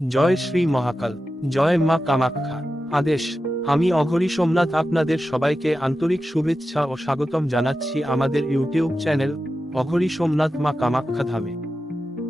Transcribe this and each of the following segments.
জয় শ্রী মহাকাল, জয় মা কামাখ্যা। আদেশ, আমি অঘরী সোমনাথ আপনাদের সবাইকে আন্তরিক শুভেচ্ছা ও স্বাগতম জানাচ্ছি আমাদের ইউটিউব চ্যানেল, অঘরী সোমনাথ মা কামাখ্যা ধামে।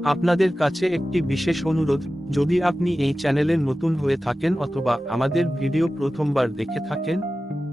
আপনাদের কাছে একটি বিশেষ অনুরোধ, যদি আপনি এই চ্যানেলে নতুন হয়ে থাকেন অথবা আমাদের ভিডিও প্রথমবার দেখে থাকেন,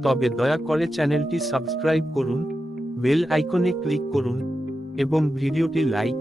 তবে দয়া করে চ্যানেলটি সাবস্ক্রাইব করুন, বেল আইকনে ক্লিক করুন, এবং ভিডিওটি লাইক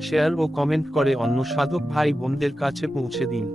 শেয়ার ও কমেন্ট করে অন্য সাধক ভাই বোনদের কাছে পৌঁছে দিন।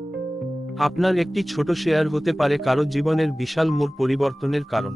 আপনার একটি ছোট শেয়ার হতে পারে কারও জীবনের বিশাল মোড় পরিবর্তনের কারণ।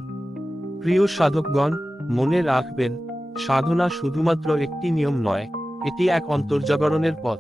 প্রিয় সাধকগণ, মনে রাখবেন, সাধনা শুধুমাত্র একটি নিয়ম নয়, এটি এক অন্তর্জাগরণের পথ।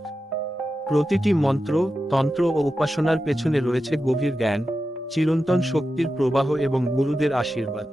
প্রতিটি মন্ত্র, তন্ত্র ও উপাসনার পেছনে রয়েছে গভীর জ্ঞান, চিরন্তন শক্তির প্রবাহ এবং গুরুদের আশীর্বাদ।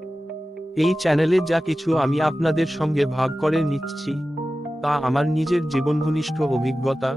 এই চ্যানেলে যা কিছু আমি আপনাদের সঙ্গে ভাগ করে নিচ্ছি তা আমার নিজের জীবনঘনিষ্ঠ অভিজ্ঞতা,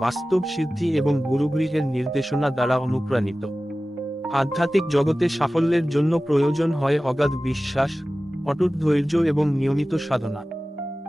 বাস্তব সিদ্ধি এবং গুরুগৃহের নির্দেশনা দ্বারা অনুপ্রাণিত। আধ্যাত্মিক জগতে সাফল্যের জন্য প্রয়োজন হয় অগাধ বিশ্বাস, অটুট ধৈর্য এবং নিয়মিত সাধনা।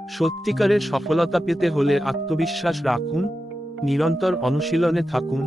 সত্যিকারের সফলতা পেতে হলে আত্মবিশ্বাস রাখুন, নিরন্তর অনুশীলনে থাকুন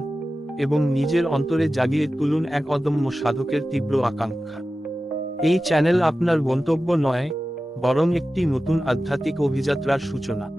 এবং নিজের অন্তরে জাগিয়ে তুলুন এক অদম্য সাধকের তীব্র আকাঙ্ক্ষা। এই চ্যানেল আপনার গন্তব্য নয় বরং একটি নতুন আধ্যাত্মিক অভিযাত্রার সূচনা।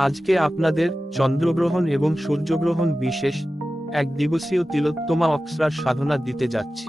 আজকে আপনাদের চন্দ্রগ্রহণ এবং সূর্যগ্রহণ বিশেষ এক দিবসীয় তিলোত্তমা অপ্সরার সাধনা দিতে যাচ্ছি।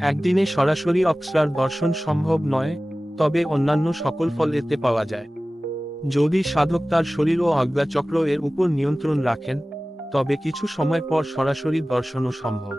একদিনে সরাসরি অপ্সরার দর্শন সম্ভব নয়, তবে অন্যান্য সকল ফল এতে পাওয়া যায়। যদি সাধক তার শরীর ও আজ্ঞাচক্র এর উপর নিয়ন্ত্রণ রাখেন, তবে কিছু সময় পর সরাসরি দর্শনও সম্ভব।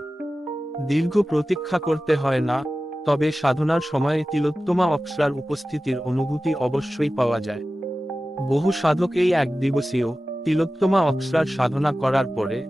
দীর্ঘ প্রতীক্ষা করতে হয় না তবে সাধনার সময়ে তিলোত্তমা অপ্সরার উপস্থিতির অনুভূতি অবশ্যই পাওয়া যায়। বহু সাধক এই এক দিবসীয় তিলোত্তমা অপ্সরার সাধনা করার পরে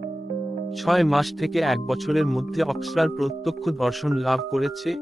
ছয় মাস থেকে এক বছরের মধ্যে অপ্সরার প্রত্যক্ষ দর্শন লাভ করেছে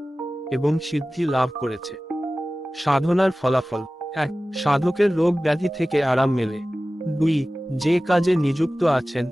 এবং সিদ্ধি লাভ করেছে। সাধনার ফলাফল এক, সাধকের রোগ ব্যাধি থেকে আরাম মেলে। দুই, যে কাজে নিযুক্ত আছেন,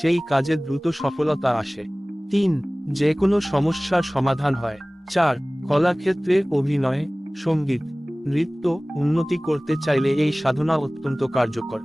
সেই কাজে দ্রুত সফলতা আসে। তিন, যে কোনো সমস্যার সমাধান হয়। চার, কলাক্ষেত্রে অভিনয়, সংগীত, নৃত্য উন্নতি করতে চাইলে এই সাধনা অত্যন্ত কার্যকর।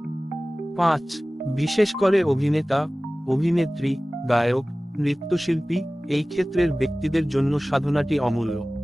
পাঁচ, বিশেষ করে অভিনেতা, অভিনেত্রী, গায়ক, নৃত্যশিল্পী এই ক্ষেত্রের ব্যক্তিদের জন্য সাধনাটি অমূল্য।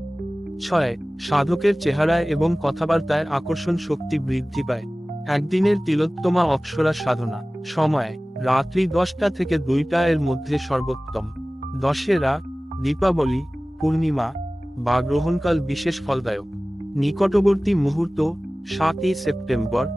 ছয়, সাধকের চেহারায় এবং কথাবার্তায় আকর্ষণ শক্তি বৃদ্ধি পায়। একদিনের তিলোত্তমা অপ্সরা সাধনা। সময়, রাত্রি দশটা থেকে দুইটা এর মধ্যে সর্বোত্তম। দশেরা, দীপাবলি পূর্ণিমা বা গ্রহণকাল বিশেষ ফলদায়ক। নিকটবর্তী মুহূর্ত, সাতই সেপ্টেম্বর,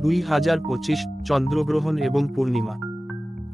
দুই হাজার পঁচিশ চন্দ্রগ্রহণ এবং পূর্ণিমা।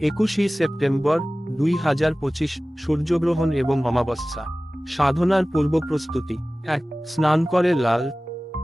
একুশে সেপ্টেম্বর, দুই হাজার পঁচিশ সূর্যগ্রহণ এবং অমাবস্যা। সাধনার পূর্ব প্রস্তুতি। এক, স্নান করে লাল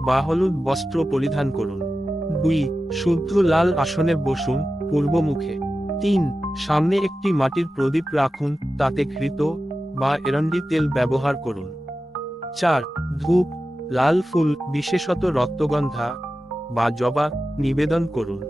বা হলুদ বস্ত্র পরিধান করুন। দুই, শুদ্ধ লাল আসনে বসুন পূর্বমুখে। তিন, সামনে একটি মাটির প্রদীপ রাখুন, তাতে ঘৃত বা এরন্ডি তেল ব্যবহার করুন। চার, ধূপ, লাল ফুল, বিশেষত রক্তগন্ধা বা জবা নিবেদন করুন।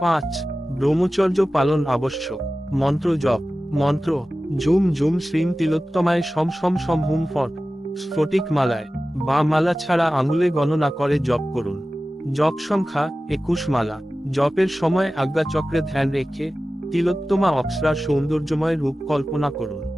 পাঁচ, ব্রহ্মচর্য পালন আবশ্যক। মন্ত্র জপ। মন্ত্র, জুম জুম শ্রীম তিলোত্তমায় সম সম সম হুম ফট। স্ফটিক মালায় বা মালা ছাড়া আঙুলে গণনা করে জপ করুন। জপ সংখ্যা, একুশ মালা। জপের সময় আজ্ঞা চক্রে ধ্যান রেখে তিলোত্তমা অপ্সরার সৌন্দর্যময় রূপ কল্পনা করুন।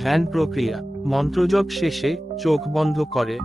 ধ্যান প্রক্রিয়া। মন্ত্রজপ শেষে চোখ বন্ধ করে।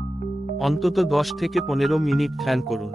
অন্তত দশ থেকে পনেরো মিনিট ধ্যান করুন।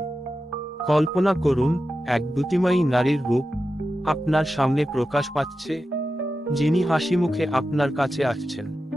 কল্পনা করুন, এক দ্যুতিময়ী নারীর রূপ আপনার সামনে প্রকাশ পাচ্ছে, যিনি হাসি মুখে আপনার কাছে আসছেন।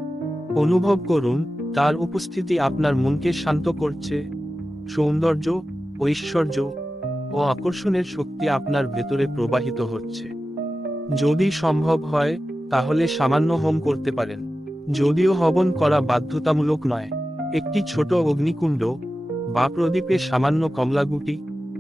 অনুভব করুন, তার উপস্থিতি আপনার মনকে শান্ত করছে। সৌন্দর্য, ঐশ্বর্য ও আকর্ষণের শক্তি আপনার ভেতরে প্রবাহিত হচ্ছে। যদি সম্ভব হয় তাহলে সামান্য হোম করতে পারেন। যদিও হবন করা বাধ্যতামূলক নয়। একটি ছোট অগ্নিকুণ্ড, বা প্রদীপে সামান্য কমলাগুটি,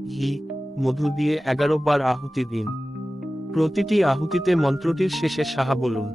ঘি, মধু দিয়ে এগারো বার আহুতি দিন। প্রতিটি আহুতিতে মন্ত্রটির শেষে সাহা বলুন।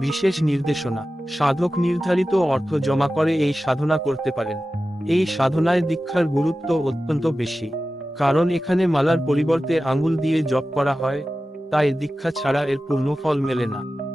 বিশেষ নির্দেশনা, সাধক নির্ধারিত অর্থ জমা করে এই সাধনা করতে পারেন। এই সাধনায় দীক্ষার গুরুত্ব অত্যন্ত বেশি। কারণ এখানে মালার পরিবর্তে আঙুল দিয়ে জপ করা হয়, তাই দীক্ষা ছাড়া এর পূর্ণ ফল মেলে না।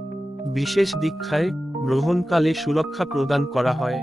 বিশেষ দীক্ষায় গ্রহণকালে সুরক্ষা প্রদান করা হয়,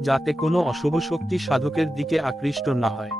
যাতে কোনো অশুভ শক্তি সাধকের দিকে আকৃষ্ট না হয়।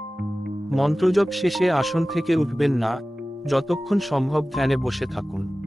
মন্ত্রজপ শেষে আসন থেকে উঠবেন না, যতক্ষণ সম্ভব ধ্যানে বসে থাকুন।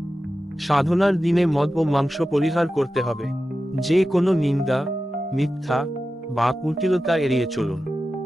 সাধনার দিনে মদ ও মাংস পরিহার করতে হবে। যে কোনো নিন্দা, মিথ্যা বা কুটিলতা এড়িয়ে চলুন।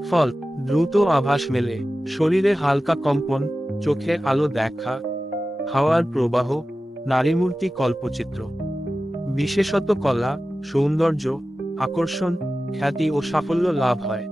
ফল, দ্রুত আভাস মেলে। শরীরে হালকা কম্পন, চোখে আলো দেখা, হাওয়ার প্রবাহ নারীমূর্তি কল্পচিত্র। বিশেষত কলা, সৌন্দর্য, আকর্ষণ, খ্যাতি ও সাফল্য লাভ হয়।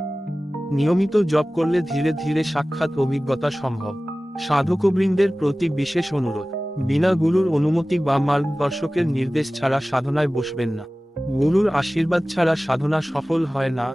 নিয়মিত জপ করলে ধীরে ধীরে সাক্ষাৎ অভিজ্ঞতা সম্ভব। সাধকবৃন্দের প্রতি বিশেষ অনুরোধ, বিনা গুরুর অনুমতি বা মার্গদর্শকের নির্দেশ ছাড়া সাধনায় বসবেন না। গুরুর আশীর্বাদ ছাড়া সাধনা সফল হয় না,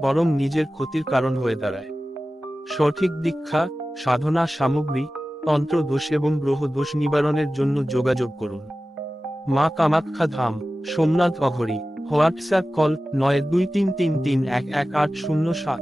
বরং নিজের ক্ষতির কারণ হয়ে দাঁড়ায়। সঠিক দীক্ষা, সাধনা সামগ্রী তন্ত্র দোষ এবং গ্রহ দোষ নিবারণের জন্য যোগাযোগ করুন। মা কামাখ্যা ধাম, সোমনাথ অঘরি, হোয়াটসঅ্যাপ কল নয় দুই তিন তিন তিন এক এক আট শূন্য সাত।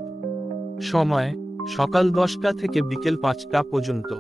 সময়, সকাল দশটা থেকে বিকেল পাঁচটা পর্যন্ত।